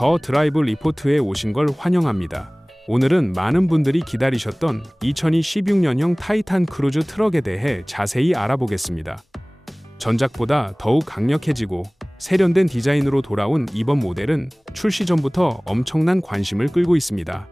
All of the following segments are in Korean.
더 드라이브 리포트에 오신 걸 환영합니다. 오늘은 많은 분들이 기다리셨던 2016년형 타이탄 크루즈 트럭에 대해 자세히 알아보겠습니다. 전작보다 더욱 강력해지고 세련된 디자인으로 돌아온 이번 모델은 출시 전부터 엄청난 관심을 끌고 있습니다.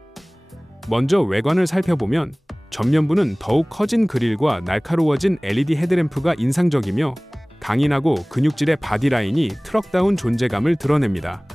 먼저 외관을 살펴보면 전면부는 더욱 커진 그릴과 날카로워진 LED 헤드램프가 인상적이며 강인하고 근육질의 바디라인이 트럭다운 존재감을 드러냅니다.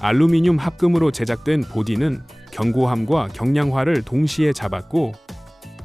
알루미늄 합금으로 제작된 보디는 견고함과 경량화를 동시에 잡았고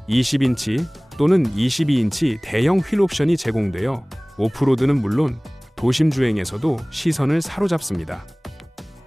20인치 또는 22인치 대형 휠 옵션이 제공되어 오프로드는 물론 도심 주행에서도 시선을 사로잡습니다.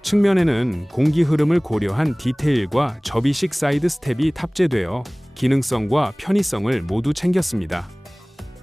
측면에는 공기 흐름을 고려한 디테일과 접이식 사이드 스텝이 탑재되어 기능성과 편의성을 모두 챙겼습니다.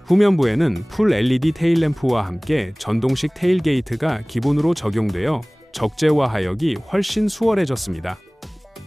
후면부에는 풀 LED 테일램프와 함께 전동식 테일게이트가 기본으로 적용되어 적재와 하역이 훨씬 수월해졌습니다.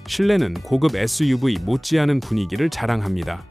실내는 고급 SUV 못지않은 분위기를 자랑합니다.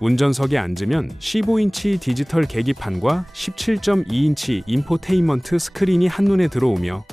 운전석에 앉으면 15인치 디지털 계기판과 17.2인치 인포테인먼트 스크린이 한눈에 들어오며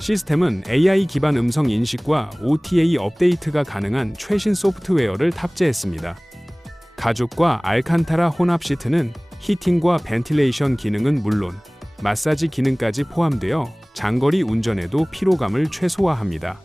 시스템은 AI 기반 음성 인식과 OTA 업데이트가 가능한 최신 소프트웨어를 탑재했습니다. 가죽과 알칸타라 혼합 시트는 히팅과 벤틸레이션 기능은 물론 마사지 기능까지 포함되어 장거리 운전에도 피로감을 최소화합니다.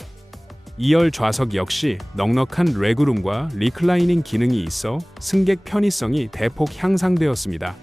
2열 좌석 역시 넉넉한 레그룸과 리클라이닝 기능이 있어 승객 편의성이 대폭 향상되었습니다.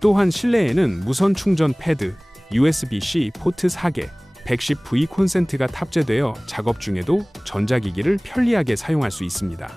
또한 실내에는 무선 충전 패드, USB-C 포트 4개, 110V 콘센트가 탑재되어 작업 중에도 전자기기를 편리하게 사용할 수 있습니다.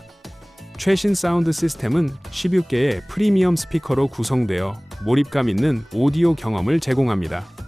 최신 사운드 시스템은 16개의 프리미엄 스피커로 구성되어 몰입감 있는 오디오 경험을 제공합니다.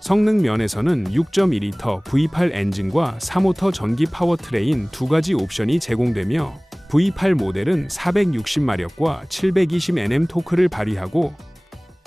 성능 면에서는 6.2L V8 엔진과 4모터 전기 파워트레인 두 가지 옵션이 제공되며 V8 모델은 460마력과 720Nm 토크를 발휘하고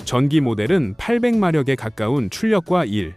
전기 모델은 800마력에 가까운 출력과 1,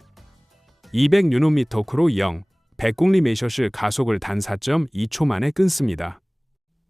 200Nm 토크로 0, 100공리 메셔스 가속을 단 4.2초 만에 끊습니다.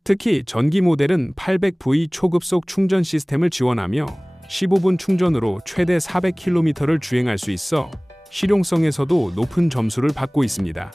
특히 전기 모델은 800V 초급속 충전 시스템을 지원하며 15분 충전으로 최대 400km를 주행할 수 있어 실용성에서도 높은 점수를 받고 있습니다.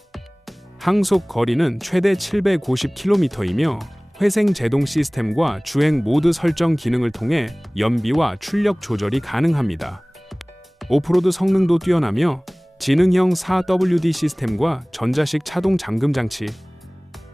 항속 거리는 최대 750km이며 회생 제동 시스템과 주행 모드 설정 기능을 통해 연비와 출력 조절이 가능합니다. 오프로드 성능도 뛰어나며 지능형 4WD 시스템과 전자식 차동 잠금 장치,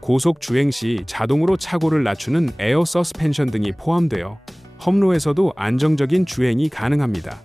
고속 주행 시 자동으로 차고를 낮추는 에어 서스펜션 등이 포함되어 험로에서도 안정적인 주행이 가능합니다.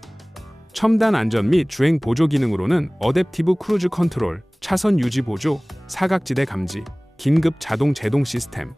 첨단 안전 및 주행 보조 기능으로는 어댑티브 크루즈 컨트롤, 차선 유지 보조, 사각지대 감지, 긴급 자동 제동 시스템,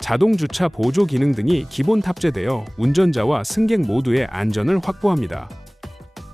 자동 주차 보조 기능 등이 기본 탑재되어 운전자와 승객 모두의 안전을 확보합니다.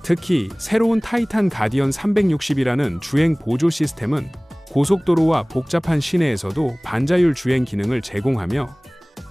특히 새로운 타이탄 가디언 360이라는 주행 보조 시스템은 고속도로와 복잡한 시내에서도 반자율 주행 기능을 제공하며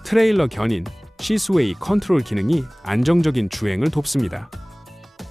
트레일러 견인, 시스웨이 컨트롤 기능이 안정적인 주행을 돕습니다.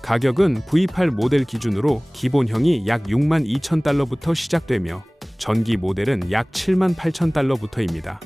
가격은 V8 모델 기준으로 기본형이 약 6만 2천 달러부터 시작되며 전기 모델은 약 7만 8천 달러부터입니다.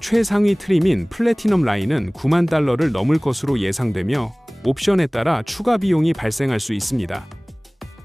최상위 트림인 플래티넘 라인은 9만 달러를 넘을 것으로 예상되며 옵션에 따라 추가 비용이 발생할 수 있습니다.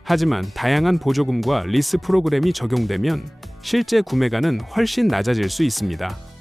하지만 다양한 보조금과 리스 프로그램이 적용되면 실제 구매가는 훨씬 낮아질 수 있습니다.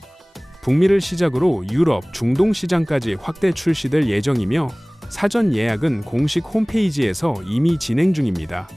북미를 시작으로 유럽, 중동 시장까지 확대 출시될 예정이며 사전 예약은 공식 홈페이지에서 이미 진행 중입니다.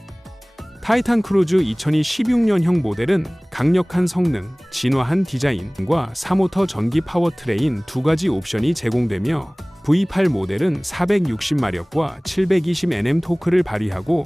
타이탄 크루즈 2016년형 모델은 강력한 성능, 진화한 디자인과 4모터 전기 파워트레인 두 가지 옵션이 제공되며 V8 모델은 460마력과 720Nm 토크를 발휘하고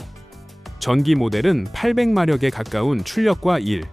전기 모델은 800마력에 가까운 출력과 1,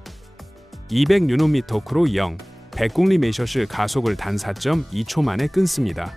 200Nm 토크로 0, 100공리 메셔스 가속을 단 4.2초 만에 끊습니다.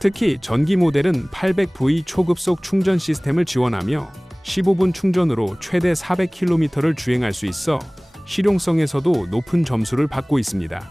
특히 전기 모델은 800V 초급속 충전 시스템을 지원하며 15분 충전으로 최대 400km를 주행할 수 있어 실용성에서도 높은 점수를 받고 있습니다.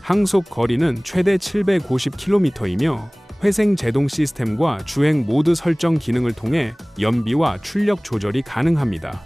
항속 거리는 최대 750km이며 회생 제동 시스템과 주행 모드 설정 기능을 통해 연비와 출력 조절이 가능합니다.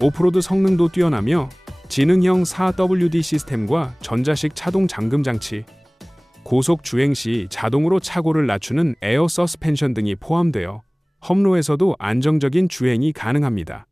오프로드 성능도 뛰어나며 지능형 4WD 시스템과 전자식 차동 잠금 장치, 고속 주행 시 자동으로 차고를 낮추는 에어 서스펜션 등이 포함되어 험로에서도 안정적인 주행이 가능합니다.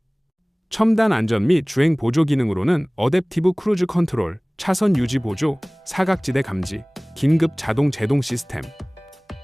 첨단 안전 및 주행 보조 기능으로는 어댑티브 크루즈 컨트롤, 차선 유지 보조, 사각지대 감지, 긴급 자동 제동 시스템,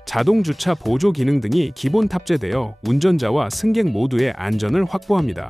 자동 주차 보조 기능 등이 기본 탑재되어 운전자와 승객 모두의 안전을 확보합니다.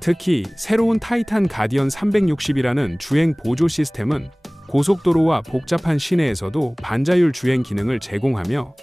특히 새로운 타이탄 가디언 360이라는 주행 보조 시스템은 고속도로와 복잡한 시내에서도 반자율 주행 기능을 제공하며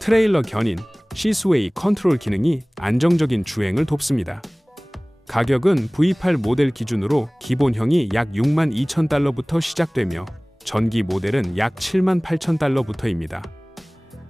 트레일러 견인, 시스웨이 컨트롤 기능이 안정적인 주행을 돕습니다. 가격은 V8 모델 기준으로 기본형이 약 6만 2천 달러부터 시작되며 전기 모델은 약 7만 8천 달러부터입니다.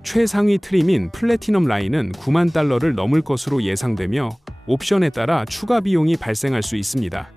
최상위 트림인 플래티넘 라인은 9만 달러를 넘을 것으로 예상되며 옵션에 따라 추가 비용이 발생할 수 있습니다.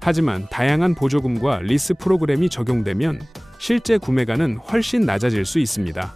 하지만 다양한 보조금과 리스 프로그램이 적용되면 실제 구매가는 훨씬 낮아질 수 있습니다.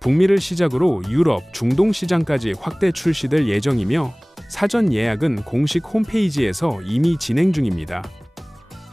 북미를 시작으로 유럽, 중동 시장까지 확대 출시될 예정이며 사전 예약은 공식 홈페이지에서 이미 진행 중입니다.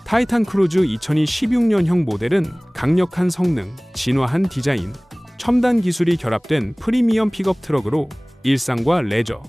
타이탄 크루즈 2016년형 모델은 강력한 성능, 진화한 디자인, 첨단 기술이 결합된 프리미엄 픽업 트럭으로 일상과 레저,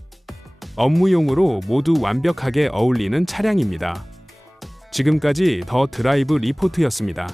업무용으로 모두 완벽하게 어울리는 차량입니다. 지금까지 더 드라이브 리포트였습니다.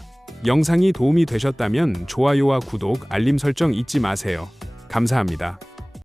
영상이 도움이 되셨다면 좋아요와 구독, 알림 설정 잊지 마세요. 감사합니다.